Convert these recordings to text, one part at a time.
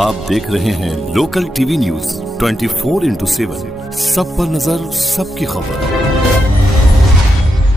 आप देख रहे हैं local TV news 24 four into seven. सब पर नज़र, सबकी खबर।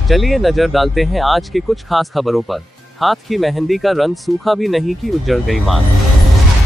चलिए नज़र डालते हैं आज के कुछ खास खबरों पर। हाथ की मेहंदी का रंग सूखा भी नहीं कि उजड़ गई मान।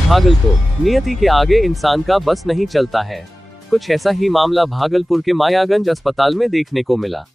भागलपुर, नियति के आगे इंसान का बस नहीं चलता है। कुछ ऐसा ही मामला भागलपुर के मायागंज अस्पताल में देखने को मिला।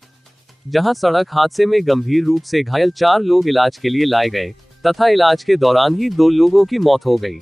जहाँ सड़क हादसे में गंभीर रूप से घायल चार लोग इलाज के लिए लाए गए, तथा इलाज के दौरान ही दो लोगों की मौत हो गई।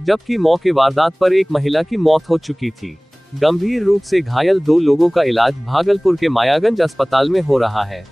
जबकि मौके वारदात पर एक महिला की मौत हो चुकी थी। गंभीर रूप से घायल दो लोगों का इलाज भागलपुर के मायागंज अस्पताल में हो रहा है।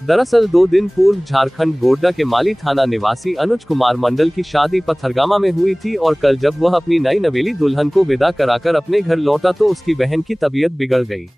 दरअसल दो दिन पूर्व झारखंड गोड्डा के माली थाना निवासी अनुज कुमार मंडल की शादी पथरगामा में हुई थी और कल जब वह अपनी नई नवेली दुल्हन को विदा कराकर अपने घर लौटा तो उसकी बहन की तबीयत बिगड़ गई।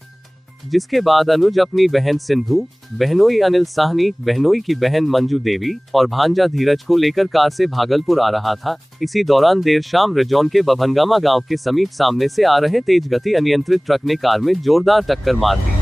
जिसके बाद अनुज अपनी बहन सिंधु, बहनोई अनिल साहनी, बहनोई की बहन मंजू देवी और भांजा धीरज को लेकर कार से भागलपुर आ रहा था। इसी दौरान देर शाम रजौन के बभनगामा गाँव के समीप सामने से आ रहे तेज गति अनियंत्रित ट्रक ने कार में जोरदार टक्कर मार दी।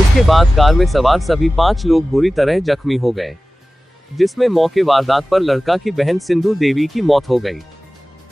इसके बाद कार में सवार सभी पाँच लोग बुरी तरह जख्मी हो गए, जिसमें मौके वारदात पर लड़का की बहन सिंधु देवी की मौत हो गई।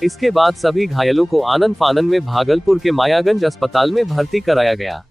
इसके बाद सभी घायलों को आनंद फानन में भागलपुर के मायागंज अस्पताल में भर्ती कराया गया।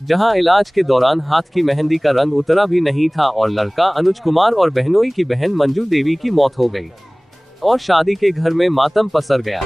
जहाँ इलाज के दौरान हाथ की मेहंदी का रंग उतरा भी नहीं था और लड़का अनुज कुमार और बहनोई की बहन मंजू देवी की मौत हो गई और शादी के घर में मातम पसर गया।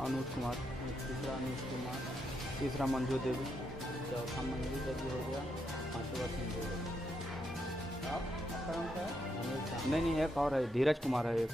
अनुज कुमार, तीसरा अनुज कुमार, तीसरा मंजू देवी, चौथा मंजू देवी हो गया, पांचवा आपका नाम क्या है नहीं नहीं एक और है धीरज कुमार है एक।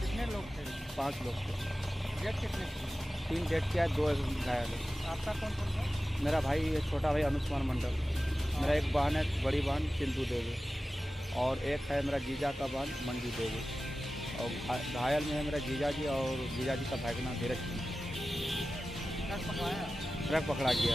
कितने लोग थे? पाँच लोग थे। डेट कितने तीन डेट किया दो घायल है। आपका कौन कौन था? मेरा भाई है छोटा भाई अनुज कुमार मंडल। मेरा एक बहन है बड़ी बहन सिंधु देवी। और एक है मेरा जीजा का बहन मंजू देवी। और घायल में है मेरा जीजा जी और जीजा जी का भाई का नाम धीरज। कुमार ट्रक पकड़ा गया।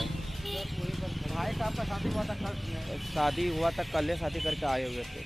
भाई का शादी हुआ था कल? शादी हुआ था कल शादी करके आए हुए थे।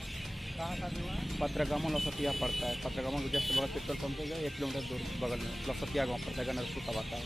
कहाँ शादी हुआ? है? पत्रगामा लसतिया पड़ता है। पत्रगामा के जस्ट बगल पेट्रोल पंप से एक किलोमीटर दूर बगल में। लसतिया गाँव पड़ता है नरसू का आता है।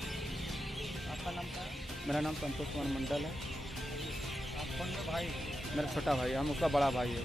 आपका नाम क्या मेरा नाम संतोष कुमार मंडल है। है भाई? मेरा छोटा भाई हम उसका बड़ा भाई है।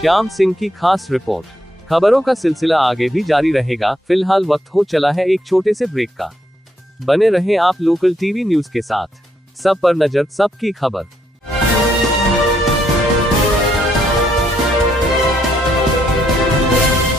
श्याम सिंह की खास रिपोर्ट। खबरों का सिलसिला आगे भी जारी रहेगा। फ़िलहाल वक्त हो चला है एक छोटे से ब्रेक का। बने रहें आप लोकल टीवी न्यूज़ के साथ। सब पर नज़र, सबकी खबर।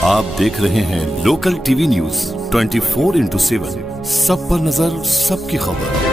आप देख रहे हैं local TV news 24 four into seven. सब पर नज़र, सबकी खबर।